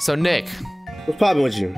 So Nick, What's popping with you?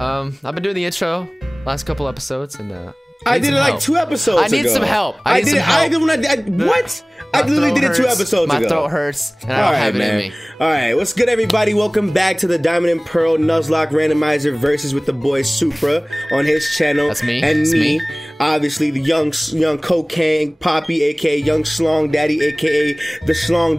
um, I've been doing the intro last couple episodes, and uh, I did it like help. two episodes I need ago. some help. I need did some it. I help. did when I, did. I, what? I literally did it two hurts. episodes My ago. My throat hurts, and I don't All have right, it man. in me. All right, what's good, everybody? Welcome back to the Diamond and Pearl Nuzlocke Randomizer versus with the boy Supra on his channel. That's me. And That's me. me. Obviously, the young young cocaine poppy, aka Young Slong Daddy, aka the Slong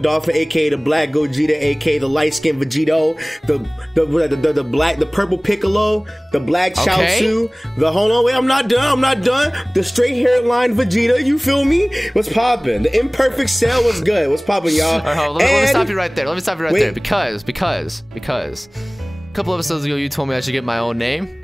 Dolphin, aka the Black Gogeta, aka the light skinned Vegito, the the, the the the black the purple Piccolo, the black Okay. Chaozu, the hold on wait I'm not done I'm not done the straight hairline Vegeta. You feel me? What's popping? The imperfect cell was good. What's popping, y'all? All right, hold on. Let, me- let me And- stop you right there. Let me stop you right Wait. there because because because a couple episodes ago you told me I should get my own name,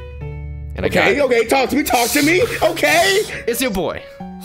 and I got Okay, okay, talk to me, talk to me. Okay, It's your boy,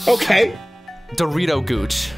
okay. Dorito Gooch.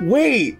Wait,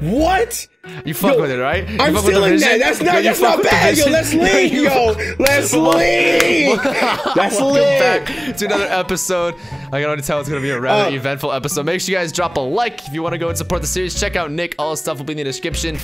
what? You fuck Yo, with it, right? You I'm fuck with the feeling that. That's not. you That's not bad. Yo, let's leave. Yo, let's leave. That's Welcome lit. back to another episode. I can already tell it's gonna be a rather Uh, eventful episode. Make sure you guys drop a like if you want to go and support the series. Check out Nick. All his stuff will be in the description.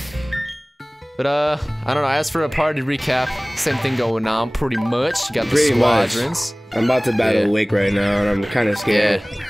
But uh, I don't know. As for a party recap, same thing going on pretty much. You got the Pretty much. I'm about to battle Yeah. Wake right now, and I'm kind of scared. Yeah.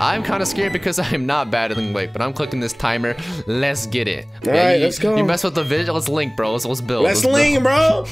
I'm kind of scared because I'm not battling Wake, but I'm clicking this timer. Let's get it. All right, you, let's go. You mess with the vision. Let's link, bro. Let's, let's build. Let's build. link, bro.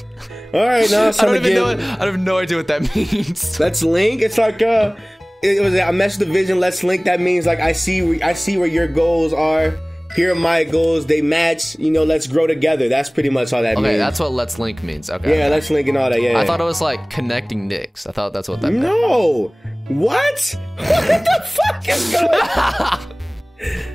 All right, now it's I time don't to even know. get. What, I have no idea what that means. Let's link. It's like uh, it was I messed the vision. Let's link. That means like I see I see where your goals are. Here are my goals. They match. You know, let's grow together. That's pretty much all that Okay, means. that's what let's link means. Okay. yeah, let's link and all that. Yeah. I thought it was like connecting nicks. I thought that's what that meant. No. What? What the fuck is going on?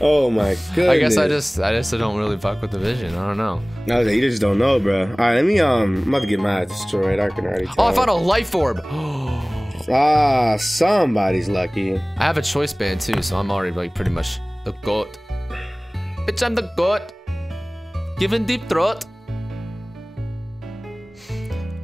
Oh my goodness. I guess I just I just don't really fuck with the vision. I don't know. No, you just don't know, bro. All right, let me um. I'm about to get my destroyed. I can already. Tell. Oh, I found a life orb. Ah, somebody's lucky. I have a choice band too, so I'm already like pretty much the goat. Bitch, I'm the goat. Giving deep throat.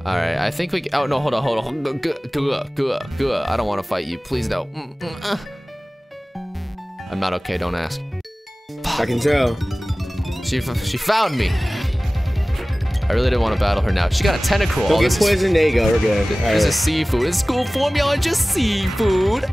All right, I think we. can- Oh no, hold on, hold on. I don't want to fight you. Please no. Mm, mm, uh. I'm not okay. Don't ask. I can tell. She she found me. I really didn't want to battle her now. She got a tentacruel. Don't Oh, get this is- poisoned. There you go. We're good. All This right. is seafood. It's school formula, just seafood.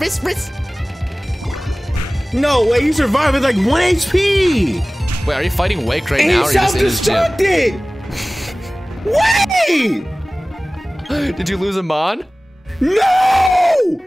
Ritz, Ritz. No way. You survived with like one HP. Wait, are you fighting Wake right And now? he Or are you just in his gym? self-destructed. Wait. Did you lose a mon? No.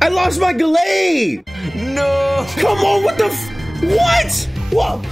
I lost my Gallade. No. Come on. What the? F- what? What?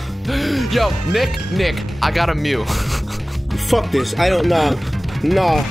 Yo, Nick, Nick, I got a Mew. Fuck this. I don't know. Nah.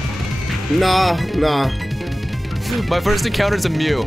Nah. Nah. My first encounter is a Mew.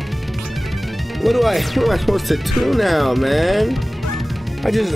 What do I? What am I supposed to do now, man? I just.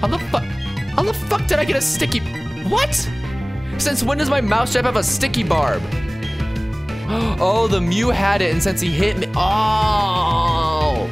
How the fuck? How the fuck did I get a sticky? What? Since when does my Mousetrap have a sticky barb? Oh, the Mew had it, and since he hit me, oh.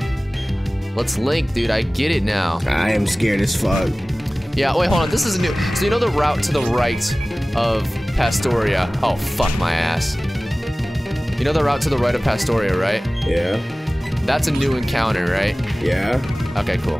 Let's link, dude. I get it now. I am scared as fuck. Yeah, wait, hold on. This is new. So you know the route to the right of Pastoria? Oh, fuck my ass. You know the route to the right of Pastoria, right? Yeah. That's a new encounter, right? Yeah. Okay, cool.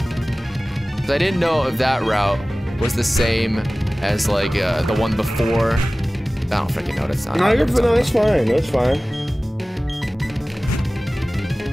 I didn't know if that route was the same as like uh, the one before. I don't freaking know. That's not. No, you're no, it's fine. That's fine.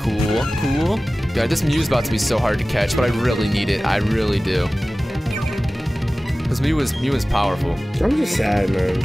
Cool, cool. Yeah, this Mew's about to be so hard to catch, but I really need it. I really do. Because Mew is Mew is powerful. I'm just sad, man.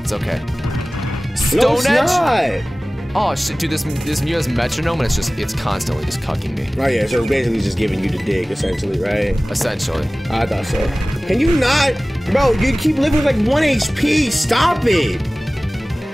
It's okay. No, Stone it's Edge. not. Oh shit, dude, this this Mew has metronome and it's just it's constantly just cucking me. Right, yeah, so it's basically just giving you the dig, essentially, right? Essentially. I thought so. Can you not, bro? You keep living with like one HP. Stop it.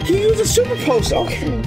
He used a super post. Okay.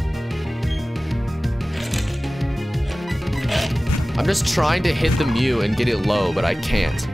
I'm just trying to hit the Mew and get it low, but I can't.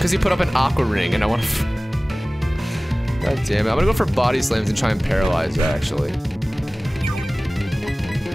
Cause he put up an aqua ring and I want to. God damn it! I'm gonna go for body slams and try and paralyze it. Actually,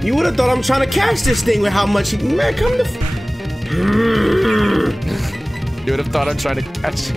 You would have thought I'm trying to catch this thing with how much. He, man, come to. you would have thought I'm trying to catch.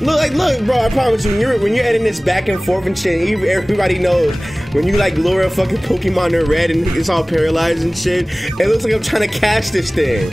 Look, like, look, bro. I promise you, when you're when you're editing this back and forth and shit, you- everybody knows when you like lure a fucking Pokemon in red and it's all paralyzed and shit, it looks like I'm trying to catch this thing.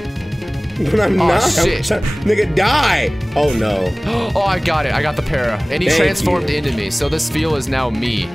But I'm Oh, not. shit. I'm nigga, die! Oh no. Oh, I got it. I got the para. And he Thank transformed you. into me. So this feel is now me.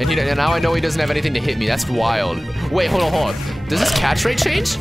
And, he, and now I know he doesn't have anything to hit me. That's wild. Wait, hold on, hold on. Does his catch rate change?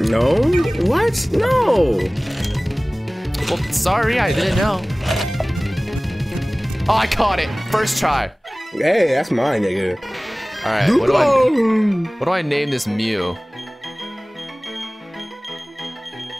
No? What? No. Well, sorry, I didn't know. Oh, I caught it. First try. Hey, that's mine, nigga. All right, what do I, what do I name this Mew?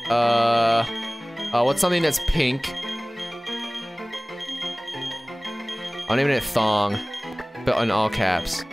Uh, uh, what's something that's pink? I'm naming it Thong, but in all caps.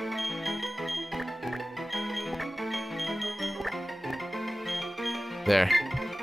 There.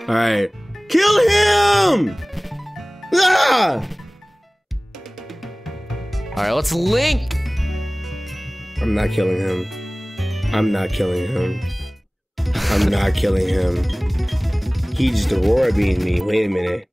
All right. Kill him! Ah! All right, let's link. I'm not killing him. I'm not killing him. I'm not killing him. He just Aurora beating me. Wait a minute.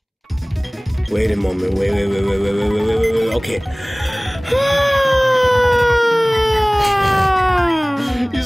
Wait a moment. Wait, wait, wait, wait, wait, wait, wait, wait, wait, wait. Okay.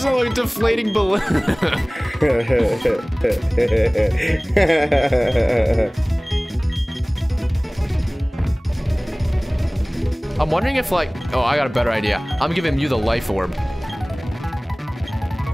Sound like a deflating balloon. I'm wondering if like, oh, I got a better idea. I'm giving you the life orb.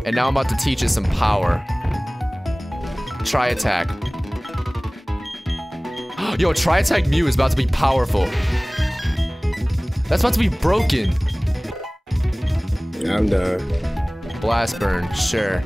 And now I'm about to teach it some power. Tri Attack. Yo, Tri Attack Mew is about to be powerful. That's about to be broken. I'm done. Blast burn, sure.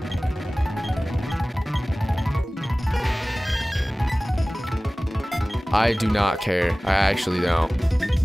I do not care. I actually don't.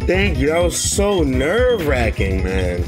Thank you. That was so nerve wracking, man.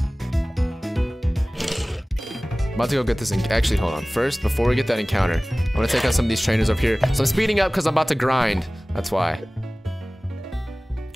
I'm about to go get this. Actually, hold on. First, before we get that encounter, I'm gonna take out some of these trainers up here. So I'm speeding up because I'm about to grind. That's why.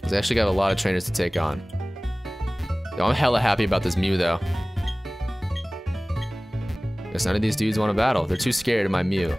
Cause I actually got a lot of trainers to take on. Yo, I'm hella happy about this Mew though. Guess none of these dudes want to battle. They're too scared of my Mew.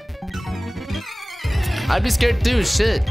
I'd be scared too. Shit.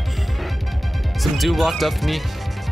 Some dude walked up to me,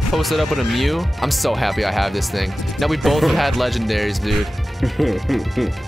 posted up with a Mew. I'm so happy I have this thing. Now we both have had legendaries, dude.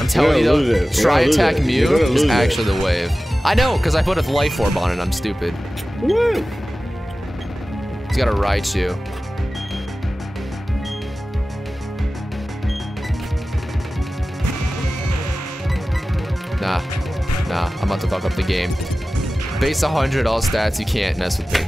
I'm telling you though, lose it. You're Tri Attack it. Mew is it. actually the wave. I know, because I put a life orb on it. I'm stupid. What? He's got a Raichu. To fuck up the game. Base 100, all stats, you can't mess with me.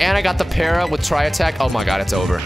And I got the para with Tri Attack. Oh my god, it's over.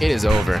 It is over.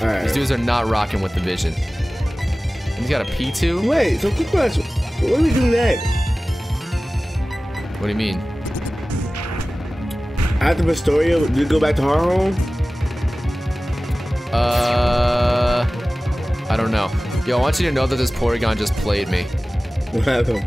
All right. These dudes are not rocking with the vision. He's got a P2? Wait. So quick question. What do we do next? What do you mean? After Pastoria, do we go back to home? Uh, I don't know. Yo, I want you to know that this Porygon just played me. What happened?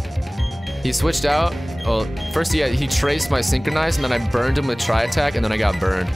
He switched out. Well, first he had, he traced my synchronize, and then I burned him with Tri Attack, and then I got burned.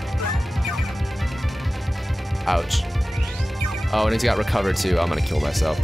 Ouch. Oh, and he's got recover too. I'm gonna kill myself.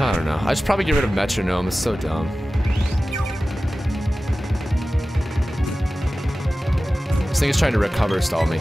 I don't know. I should probably get rid of Metronome. It's so dumb. This thing is trying to recover stall me.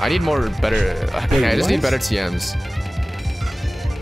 I need more better. Okay, I just need better TMs.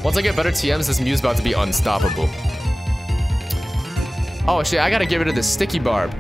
Once I get better TMs, this Mew's about to be unstoppable. Oh shit, I gotta get rid of this sticky barb.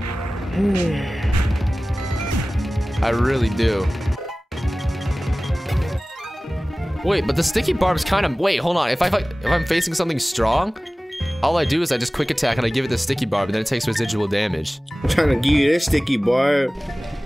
I really do. Wait, but the sticky barb's kind of. Wait, hold on. If I if I'm facing something strong, all I do is I just quick attack and I give it the sticky barb, and then it takes residual damage. I'm trying to give you this sticky bar.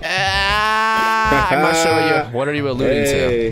Ah, I'm not sure what you. What are you alluding to? Hey.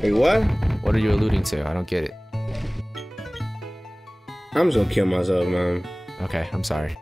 Hey, what? What are you alluding to? I don't get it. I'm just gonna kill myself, man. Okay, I'm sorry.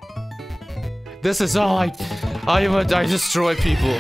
This is all I. I I destroy people.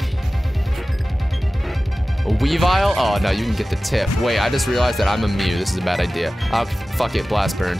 A Weavile? Oh no, you can get the tip. Wait, I just realized that I'm a Mew. This is a bad idea. Oh, fuck it, Blast Burn.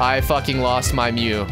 I fucking lost my Mew.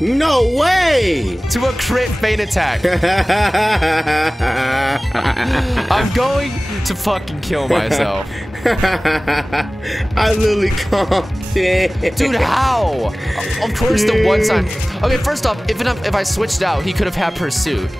No way! to a crit feint attack. I'm going to fucking kill myself. I literally can't. Dude, how? Of course the one time. Okay, first off, if, enough, if I switched out, he could have had pursuit.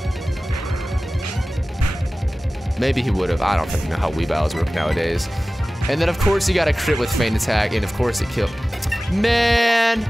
Maybe he would have. I don't fucking know how Wii battles work nowadays. And then, of course, you got a crit with feint attack, and of course it killed. Man!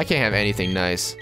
I can't have anything nice.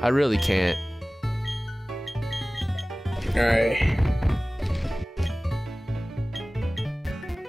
I really can't. Alright.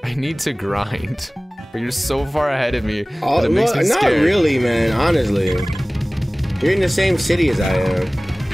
I need to grind. But you're so far ahead of me Oh, that well, me not really, man. Honestly, you're in the same city as I am.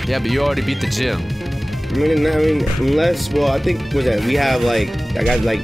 Yeah, but you already beat the gym. I mean, I mean, unless, well, I think was that we have like, I got like,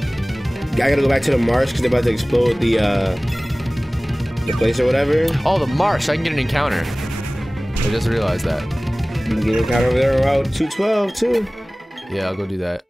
I gotta go back to the marsh because they're about to explode the, uh, the place or whatever. Oh, the marsh. I can get an encounter. I just realized that. You can get a count over there around 212 too. Yeah, I'll go do that.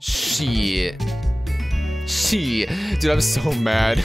Shit. Shit. Dude, I'm so mad.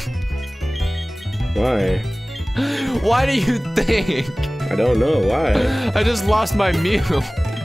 Why? Why do you think? I don't know why. I just lost my Mew.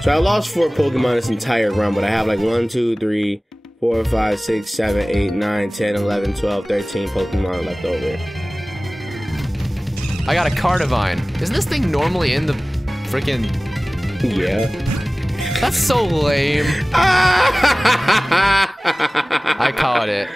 So I lost four Pokemon this entire run, but I have like 1, 2, 3, 4, 5, 6, 7, 8, 9, 10, 11, 12, 13 Pokemon left over. I got a Carnivine. Isn't this thing normally in the freaking... Yeah. That's so lame. I caught it.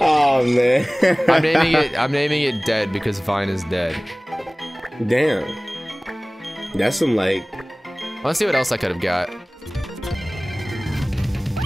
Oh man. I'm naming it. I'm naming it dead because Vine is dead. Damn. That's some like Let's see what else I could have got.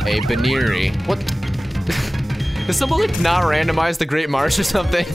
A Baniri. What? Does someone like not randomize the Great Marsh or something?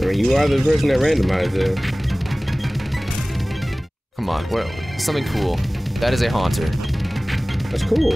I mean, you are the person that randomized it. Come on, where, something cool. That is a Haunter. That's cool.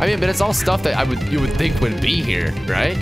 I mean, but it's all stuff that I would you would think would be here, right?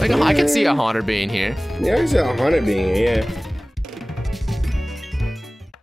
Like I can see a Haunter being here. Yeah, I said a hundred being here, yeah.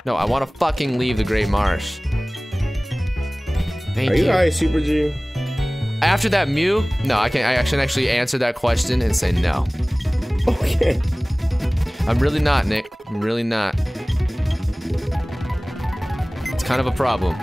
No, I want to fucking leave the Great Marsh. Thank Are you you. alright, Super G? After that Mew, no, I can I can actually answer that question and say no. Okay. I'm really not, Nick. I'm really not. It's kind of a problem.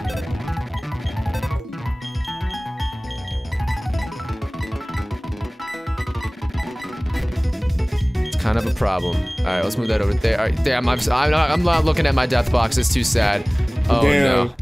It's kind of a problem. All right, let's move that over there. All right, damn, I'm, I'm, not, I'm not looking at my death box. It's too sad. Oh, Damn. no.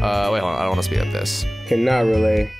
Uh, wait, hold on. I don't want to speed up this. Cannot relay.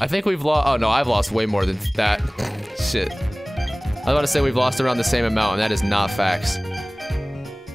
I think we've lost. Oh no, I've lost way more than that. Shit. I was about to say we've lost around the same amount, and that is not facts.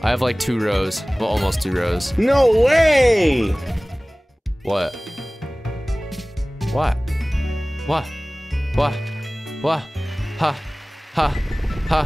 I have like two rows. Well, almost two rows. No way! What? What? What? What? What? Ha! Ha! Ha!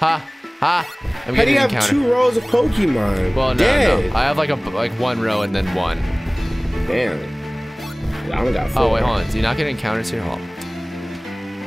Ha! Ha! I'm How do you have encounter. two rows of Pokemon? Well, no, Dead. no. I have like a like one row and then one. Damn. I only got oh, four. Oh wait, hold on. Do you not get encounters here? Hold.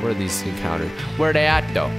Where are these encounters? Where are they at though?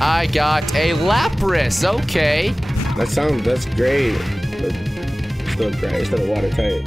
I got a Lapras. Okay. That sounds, that's great. But still great. It's still a water type.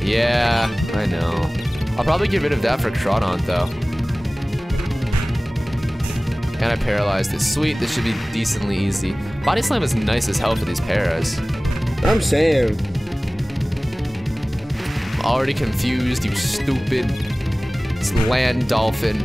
Yeah, I know. I'll probably get rid of that for Crawdaunt though. And I paralyzed it. Sweet, this should be decently easy. Body Slam is nice as hell for these paras. I'm saying. I'm already confused, you stupid land dolphin.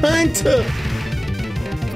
Hunter!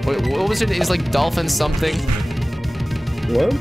Wait, what was your name? It's like dolphin something? What?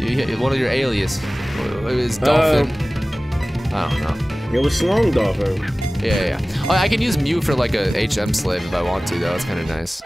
You, one of your alias. It was uh, dolphin. I don't know. It was Slong Dolphin. Yeah, yeah. yeah. Oh, I can use Mew for like a HM slave if I want to, though. That's kind of nice.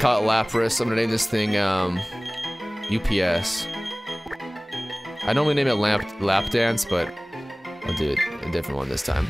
Call it Lapras. I'm gonna name this thing, um, UPS. I normally name it Lamp Lap Dance, but I'll do it a different one this time.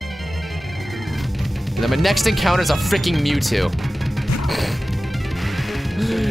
And then my next encounter is a freaking Mewtwo.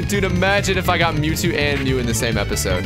Dude, imagine if I got Mewtwo and Mew in the same episode.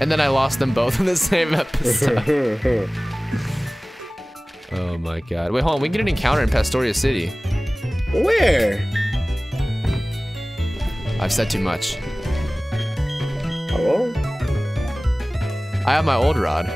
And then I lost them both in the same episode. oh my god. Wait, hold on. We can get an encounter in Pastoria City. Where? I've said too much. Hello? I have my old rod.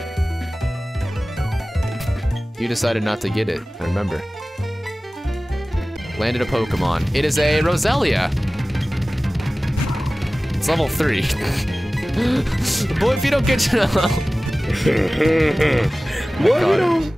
You decided not to get it, I remember. Landed a Pokemon. It is a Roselia. It's level three. Boy, if you don't get your Boy, you know.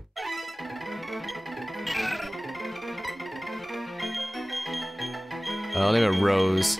I'll name it Rose.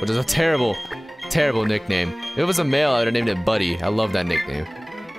Which is a terrible, terrible nickname. If it was a male, I would have named it Buddy. I love that nickname.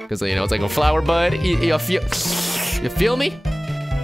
Because, you know, it's like a flower bud. You, you feel, you feel me?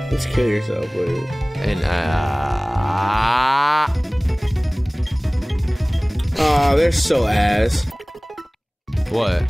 Let's kill yourself, please. And, uh... Aw, they're so ass. What?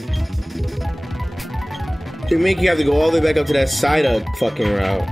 They make you have to go all the way back up to that side of fucking route.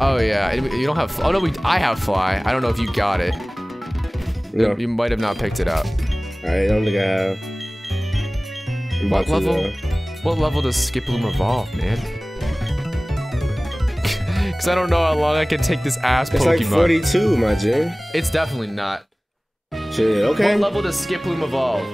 Oh, yeah. You don't have... Oh, no, we, I have Fly. I don't know if you got it. No, You might have not picked it up. I don't think I have. I'm What to, level? uh, What level does Skiploom evolve, man? Because I don't know how long I can take this ass It's Pokemon. like 42, my Jim. It's definitely not. Shit, okay. What level does Skiploom evolve?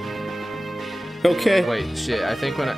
Okay. Wait, shit, I think when I...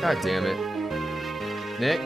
God damn it. Nick?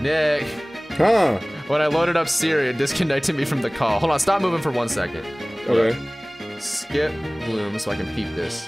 Nick! Huh. When I loaded up Siri, it disconnected me from the call. Hold on, stop moving for one second. Okay. Skip Bloom so I can peep this.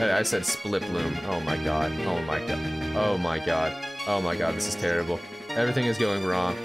I I said split bloom. Oh my god. Oh my god. Oh my god. Oh my god, this is terrible. Everything is going wrong.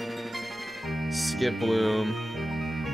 Skiploom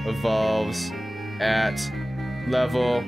evolves at level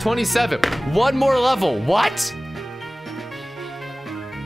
27. One more level. What?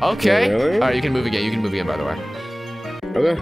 Okay. Really? All right, you can move again. You can move again, by the way. Okay.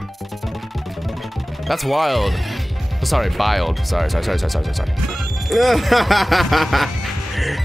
That's wild. Oh, sorry, wild. Sorry, sorry, sorry, sorry, sorry, sorry.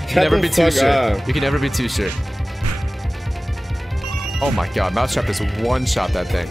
Shut never be too sure. You can never be too sure. Oh my god, Mousetrap just one shot that thing.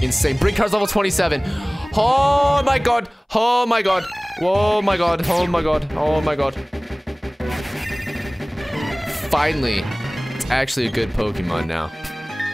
Insane. Brink card's level 27. Oh my god. Oh my god. Oh my god. Oh my god. Oh my god. Finally, it's actually a good Pokemon now.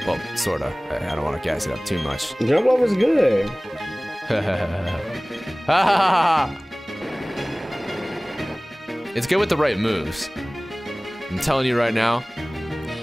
Well, sorta. I, I don't want to gas it up too much. Jumpluff is good. it's good with the right moves. I'm telling you right now,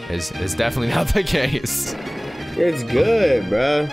is is definitely not the case. It's good, bro.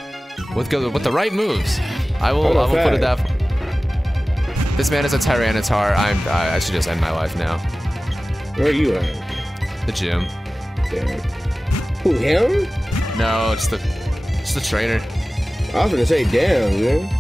With with the right moves, I will I will put it that. This man is a Tyranitar. I'm I, I should just end my life now. Where are you at? The gym. Damn. Who, him? No, it's the it's the trainer. I was gonna say, damn, dude.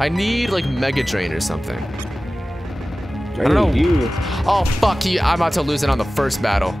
I need like Mega Drain or something. I, don't know. you. Oh fuck you! I'm about to lose it on the first battle.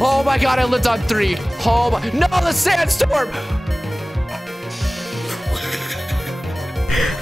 oh my god! I lived on three. Oh my! No, the sandstorm!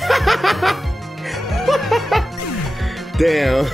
Damn.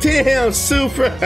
Damn, super.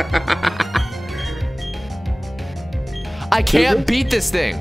I can't Super? beat this thing.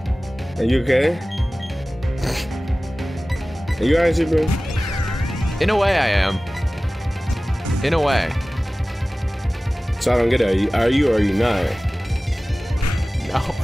Are you okay? Are you alright, super? In a way, I am. In a way. So I don't get it. Are you, are you or are you not? No.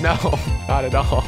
no, not at all.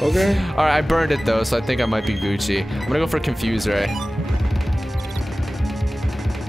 Okay. All right, I burned it though, so I think I might be Gucci. I'm gonna go for Confuse Ray.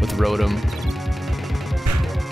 With Rotom.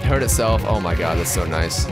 Hurt itself. Oh my god, that's so nice.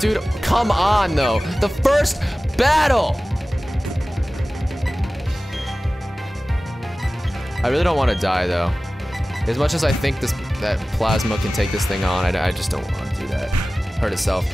Dude, come on though. The first battle! I really don't want to die though. As much as I think this that plasma can take this thing on, I, I just don't want to do that. Hurt itself.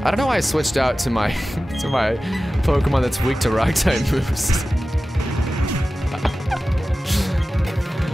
I don't know why I switched out to my to my Pokemon that's weak to rock type moves.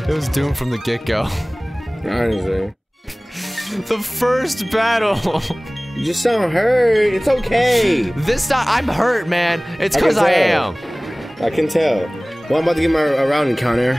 it was doomed from the get-go. Honestly. The first battle. You just sound hurt. It's okay. this time I'm hurt, man. It's because I tell. am. I can tell. Well, I'm about to get my round encounter.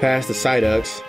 Past the Psyducks.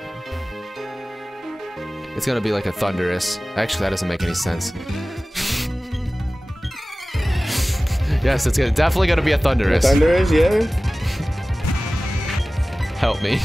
It's gonna be like a Thundurus. Actually, that doesn't make any sense. yes, it's gonna, definitely gonna be a Thundurus. Thundurus, yeah? Help me.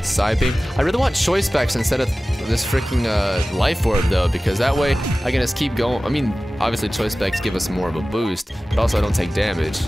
Psybeam. I really want Choice Specs instead of this freaking uh, Life Orb though, because that way I can just keep going. I mean, obviously Choice Specs give us more of a boost, but also I don't take damage.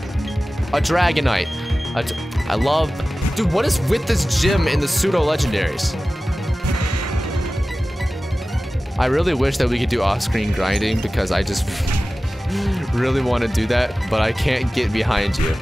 A Dragonite. I love... Dude, what is with this gym in the pseudo-legendaries? I really wish that we could do off-screen grinding because I just really want to do that, but I can't get behind you.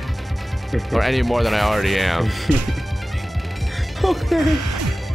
or any more than I already am. okay.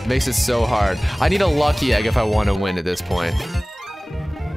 Makes it so hard. I need a lucky egg if I want to win at this point.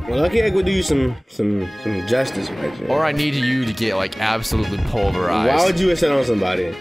Well, lucky egg would do you some some some justice right Or I need you to get like absolutely pulverized. Why would you set on somebody?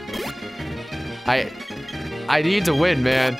I I need to win, man.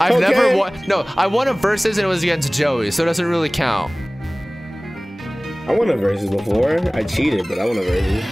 I've okay. never won. No, I won a versus and it was against Joey, so it doesn't really count. I won a versus before. I cheated, but I won a versus.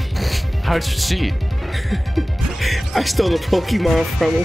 How'd you cheat? I stole a Pokemon from him.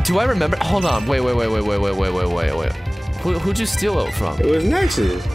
Do I remember? Hold on. Wait, wait, wait, wait, wait, wait, wait, wait, wait, wait. Who, who'd you steal it from? It was Nexus.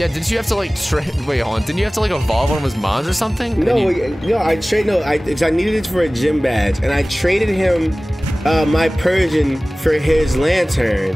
Yeah, didn't you have to like train? Wait, hold on. Didn't you have to like evolve one of his mods or something? No, you... no. I trade no. I I needed it for a gym badge, and I traded him uh, my Persian for his Lanturn,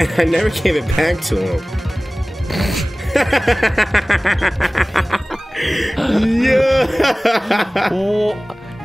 and I never gave it back to him. yeah.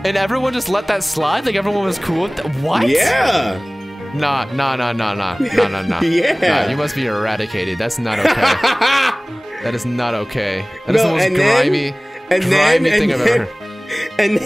And everyone just let that slide? Like everyone was cool with that? What? Yeah. Nah, nah, nah, nah, nah, nah, nah, nah. yeah. Nah, you must be eradicated. That's not okay. that is not okay. That no, is the most and grimy, then, and grimy then, thing and I've then, ever heard. And,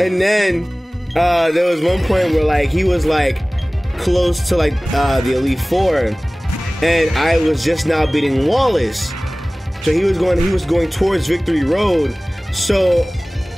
and then uh, there was one point where like he was like close to like uh, the Elite Four, and I was just now beating Wallace. So he was going he was going towards Victory Road. So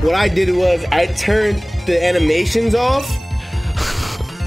what I did was I turned the animations off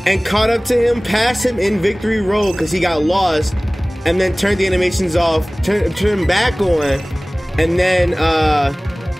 and caught up to him, passed him in Victory Road because he got lost, and then turned the animations off, turn turn back on, and then uh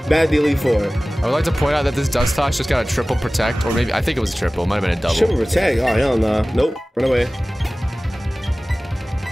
bad the Elite Four. I would like to point out that this Dustox just got a triple protect, or maybe I think it was a triple, might have been a double. Triple protect? Oh hell no! Nope, run away.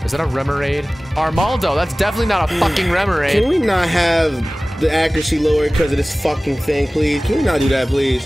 Is that a Remoraid? Armaldo, that's definitely not a fucking Remoraid. Can we not have the accuracy lowered because of this fucking thing, please? Can we not do that, please?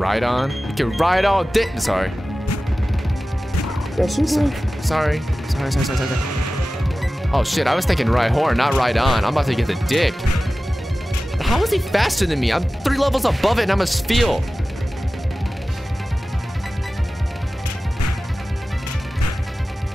Ride on? You can ride all dick. Sorry. That's so, sorry. Sorry, sorry, sorry, sorry. Oh shit, I was thinking Rhyhorn, not Rhydon. I'm about to get the dick. How is he faster than me? I'm three levels above it and I'm a Spheal.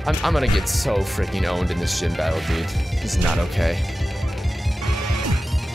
I'm, I'm gonna get so freaking owned in this gym battle, dude. This is not okay.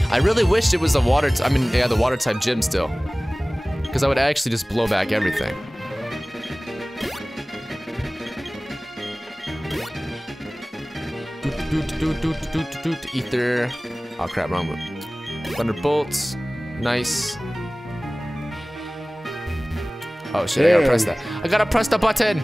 I really wished it was the water, I mean, yeah, the water type gym still. Because I would actually just blow back everything. Ether. Oh crap, wrong move. Thunderbolts. Nice. Oh shit. I gotta press that. I gotta press the button!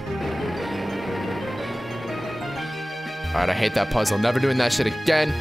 Alright, I hate that puzzle. Never doing that shit again.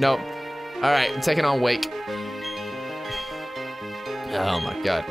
Nope. Alright, I'm taking on Wake. Oh my god.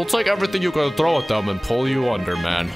They'll take everything you can throw at them and pull you under, man.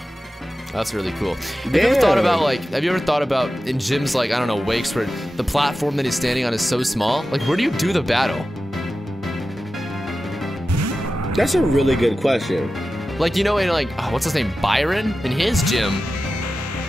That's really cool. Have you ever thought about like, have you ever thought about in gyms like, I don't know, wakes where the platform that he's standing on is so small? Like, where do you do the battle? That's a really good question. Like, you know, in like, oh, what's his name? Byron? In his gym,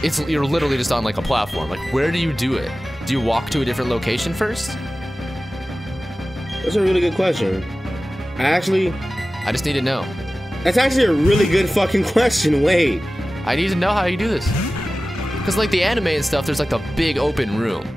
it's you're literally just on like a platform. Like, where do you do it? Do you walk to a different location first? That's a really good question. I actually... I just need to know. That's actually a really good fucking question. Wait. I need to know how you do this. Because like the anime and stuff, there's like a big open room.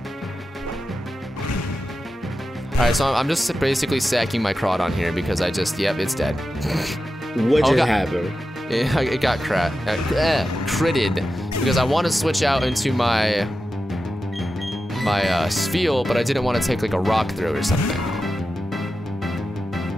Alright, so I'm just basically sacking my Crawdaunt here because I just, yep, it's dead. what oh, just happened? Yeah, it got crat, uh, uh, critted because I want to switch out into my my uh, Spheal, but I didn't want to take like a rock throw or something.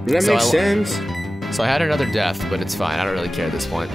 Does that so makes I, sense. So I had another death, but it's fine. I don't really care at this point.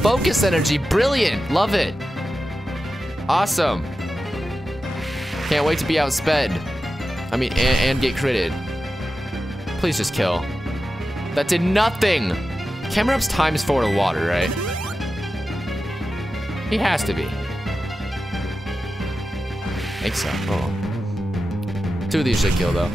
Focus energy, brilliant, love it. Awesome. Can't wait to be outsped. I mean, and, and get critted. Please just kill. That did nothing. Camera Camerupt's times four to water, right? He has to be. I think so. Oh. Two of these should kill though.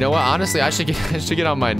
Know what? Honestly, I should get I should get on my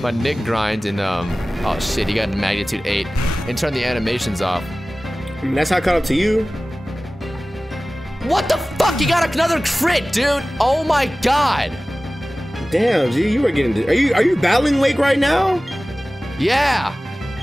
my Nick grind and um. Oh shit, he got magnitude eight, and turn the animations off. I mean, that's how I caught up to you. What the fuck? You got another crit, dude! Oh my god! Damn, G, you are getting. Are you are you battling Wake right now? Yeah.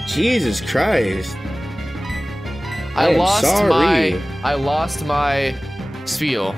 Jesus Christ. I, I lost sorry. my I lost my Spheal.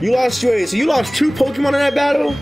You lost your. So you lost two Pokemon in that battle.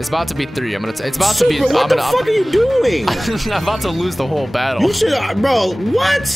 It's about to be three. I'm gonna. It's about Super, to be. what I'm the gonna. fuck are you doing? I'm, I'm about to lose the whole battle. you should, uh, bro. What?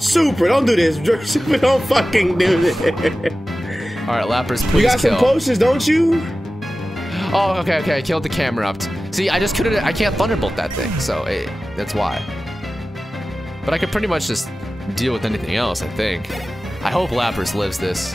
Super, don't do this. Super, don't fucking do this. All right, Lapras, You got kill. some posters, don't you? oh, okay, okay. I killed the Camerupt. See, I just couldn't. I can't thunderbolt that thing, so it, that's why. But I could pretty much just deal with anything else. I think. I hope Lapras lives this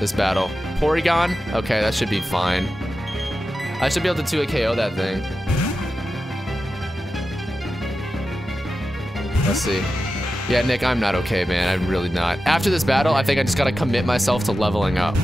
this battle. Porygon. Okay, that should be fine. I should be able to 2 a KO that thing. Let's see. Yeah, Nick, I'm not okay, man. I'm really not. After this battle, I think I just gotta commit myself to leveling up.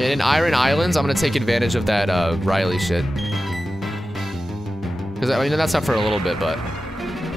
In Iron Islands, I'm gonna take advantage of that uh, Riley shit. Because, I mean, that's not for a little bit, but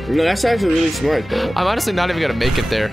No, that's actually really smart though. I'm honestly not even gonna make it there.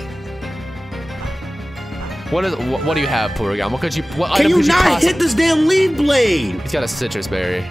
What is? What, what do you have, Porygon? What could you? What Can item you could not possi- hit this damn leaf blade? He's got a Sitrus Berry.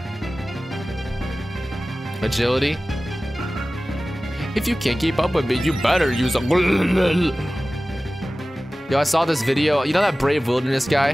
Agility. If you can't keep up with me, you better use a. Yo, I saw this video. You know that brave wilderness guy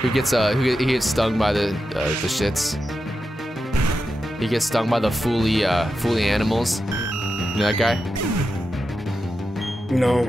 who gets uh who he gets stung by the uh, the shits. He gets stung by the fooly uh fooly animals. You know that guy? No.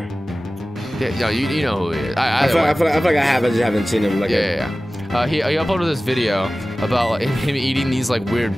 Yeah, no, you, you know who he is. I, I feel. I, feel, I feel like I have. I just haven't seen him. Like, Yeah, yeah, yeah. Uh, he, he uploaded this video about like, him eating these like weird.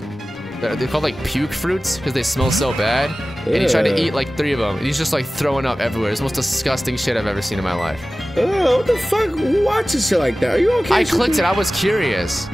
They're, called like puke fruits because they smell so bad. And he tried to eat like three of them, and he's just like throwing up everywhere. It's the most disgusting shit I've ever seen in my life. Oh, what the fuck? Who watches shit like that? Are you okay? I clicked it. I was curious.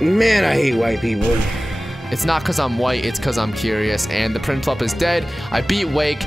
Man, I hate white people. It's not because I'm white. It's because I'm curious. And the Prinplup is dead. I beat Wake.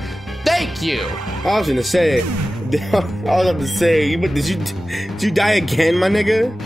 Thank you. I was gonna say. I was about to say. You, but did you? Did you die again, my nigga?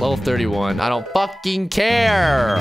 Level 31. I don't fucking care.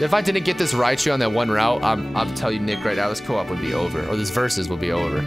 If I didn't get this Raichu on that one route, I'm, I'll tell you, Nick, right now, this co-op would be over, or this versus would be over.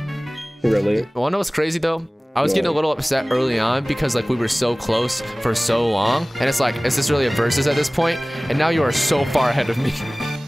Really? Wanna know what's crazy though? I was getting a little upset early on because like we were so close for so long, and it's like, is this really a versus at this point? And now you are so far ahead of me.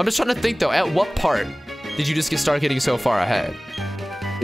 I'm just trying to think though, at what part did you just get start getting so far ahead?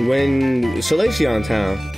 When Solaceon Town.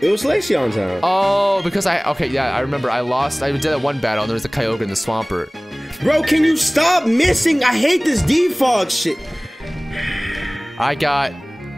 It was Solaceon Town. Oh, because I okay, yeah, I remember I lost. I did that one battle, and there was the Kyogre and the Swampert. Bro, can you stop missing? I hate this defog shit. I got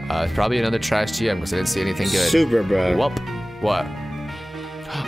uh, probably another trash GM because I didn't see anything good. Super, bro. Whoop. What?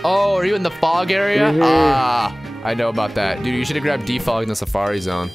Oh, are you in the fog area? Mhm. Ah, I know about that. Dude, you should have grabbed defog in the Safari Zone.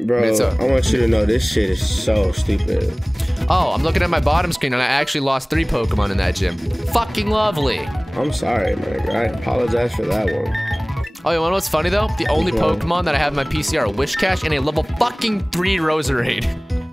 Bro, a- I want you to know this shit is so stupid. Oh, I'm looking at my bottom screen and I actually lost three Pokemon in that gym. Fucking lovely. I'm sorry, man. I apologize for that one. Oh, you know what's funny though? The only? Pokemon that I have in my PC are Whiscash and a level fucking 3 Roserade.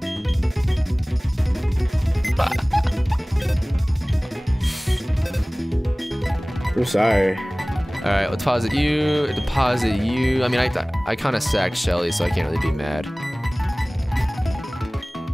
I'm sorry. Alright, let's deposit you, deposit you. I mean, I, I kind of sacked Shelly, so I can't really be mad.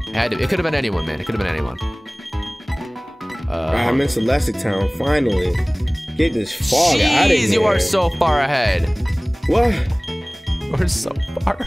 It, had to, it could have been anyone, man. It could have been anyone. I'm in Celestic Town, finally. Get this fog out of here. Jeez, you are so far ahead. What? We're so far.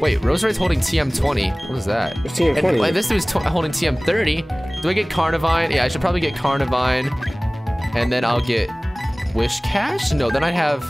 Wait, Roserade's holding TM20. What is that? What's TM20? And, wait, this dude's holding TM30. Do I get Carnivine? Yeah, I should probably get Carnivine. And then I'll get Whiscash? No, then I'd have...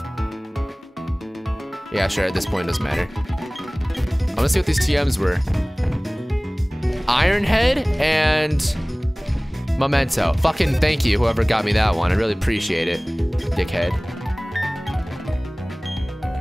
Yeah, sure, at this point it doesn't matter. I'm gonna see what these TMs were. Ironhead and Memento. Fucking thank you, whoever got me that one. I really appreciate it, dickhead.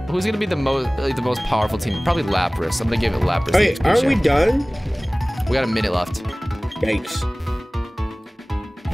Who's gonna be the most like, the most powerful team? Probably Lapras. I'm gonna give it Lapras. Hey, aren't we done? We got a minute left. Yikes.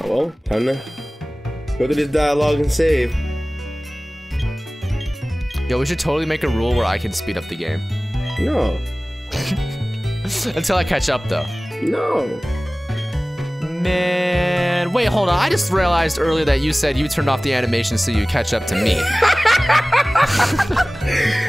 Oh, well, time to go to this dialogue and save. Yo, we should totally make a rule where I can speed up the game. No. Until I catch up, though. No. Man, wait, hold on. I just realized earlier that you said you turned off the animation so you catch up to me.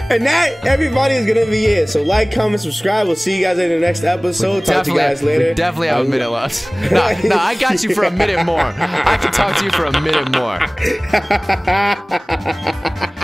And that, everybody, is gonna be it. So like, comment, subscribe. We'll see you guys in the next episode. Talk to you guys later. definitely have a Um, minute left. No, no, I got you for a minute more. I can talk to you for a minute more.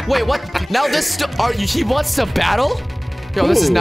Wait, what? Now this st- are you, he wants to battle? Yo, this is Who?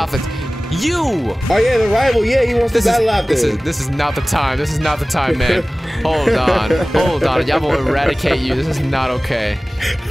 You. Oh yeah, the rival. Yeah, he wants This to is, battle out this there. is this is not the time. This is not the time, man. Hold on, hold on. Y'all will eradicate you. This is not okay.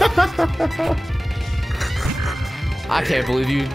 I can't believe you.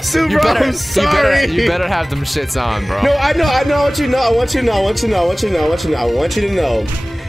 Supra, You better, I'm you sorry. better, you better have them shits on, bro. No, I know, I know. I want you to know. I want you to know. I want you to know. I want you to know. I want you to know. I want you to know.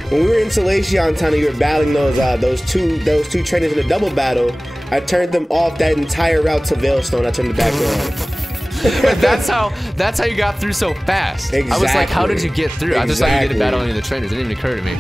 When we were in Solaceon Town and you were battling those uh, those two those two trainers in a double battle, I turned them off that entire route to Veilstone. I turned it back on. that's how that's how you got through so fast. I was like, how did you get through? I just thought you didn't Exactly. battle any the trainers. It didn't even occur to me.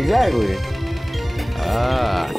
Exactly. Ah.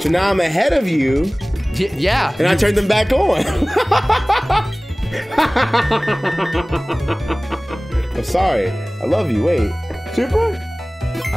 So now I'm ahead of you, Y- yeah. and I turned them back on. I'm sorry. I love you. Wait, Supra?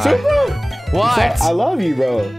Supra? what? I love you, bro.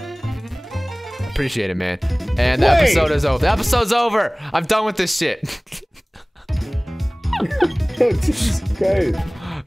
Appreciate it, man. And the Wait. episode is over. The episode's over. I'm done with this shit. Jesus Christ.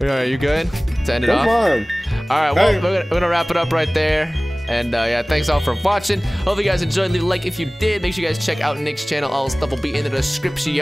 Are you good to end it Come off? on. All right, well, Hey. we're, gonna, we're gonna wrap it up right there. And uh, yeah, thanks all for watching. Hope you guys enjoyed. Leave a like if you did. Make sure you guys check out Nick's channel. All the stuff will be in the description.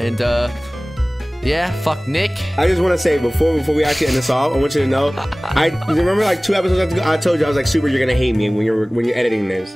And uh, yeah, fuck Nick. I just want to say before before we actually end this off, I want you to know. I remember like two episodes ago, I told you I was like, "Supra, you're gonna hate me when you're when you're editing this."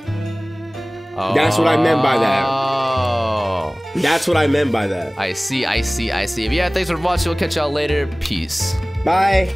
That's what I meant by that. Oh, That's what I meant by that. I see, I see, I see. But yeah, thanks for watching. We'll catch y'all later. Peace. Bye.